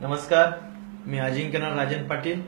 नमस्कार मी अजिंक्यनाथ राजन पाटील.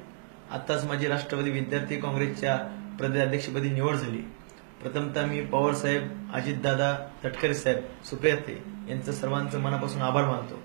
आत्ताच माझी राष्ट्रवादी विद्यार्थी काँग्रेसच्या प्रदेशाध्यक्षपदी निवड झाली. प्रथमतः मी पवार साहेब अजितदादा तटकरे साहेब सुप्रियाते यांचं सर्वांचं मनापासून आभार मानतो.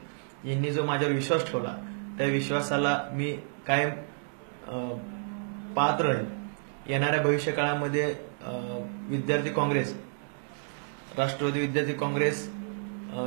यांनी जो माझ्यावर विश्वास ठेवला त्या विश्वासाला मी कायम पात्र राहील येणाऱ्या भविष्य काळामध्ये विद्यार्थी काँग्रेस राष्ट्रवादी विद्यार्थी काँग्रेस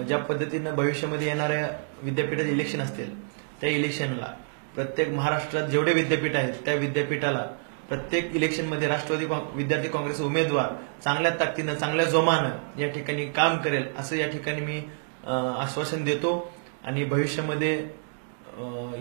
ज्या पद्धतीनं भविष्यामध्ये येणाऱ्या विद्यापीठाचे इलेक्शन असतील त्या इलेक्शनला. प्रत्येक महाराष्ट्रात जेवढे विद्यापीठ आहेत त्या विद्यापीठाला प्रत्येक इलेक्शनमध्ये राष्ट्रवादी विद्यार्थी काँग्रेस उमेदवार चांगल्या ताकदीनं चांगल्या जोमानं या ठिकाणी काम करेल असं या ठिकाणी मी आश्वासन देतो. आणि भविष्यामध्ये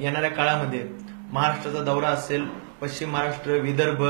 येणाऱ्या काळामध्ये महाराष्ट्राचा दौरा असेल पश्चिम महाराष्ट्र विदर्भ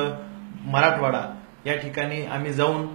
मराठवाडा या ठिकाणी आम्ही जाऊन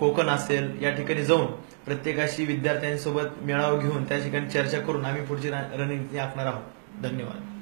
कोकण असेल या ठिकाणी जाऊन प्रत्येकाशी विद्यार्थ्यांसोबत मेळावा घेऊन त्या ठिकाणी चर्चा करून आम्ही पुढची रणनीती आखणार आहोत. 等你们。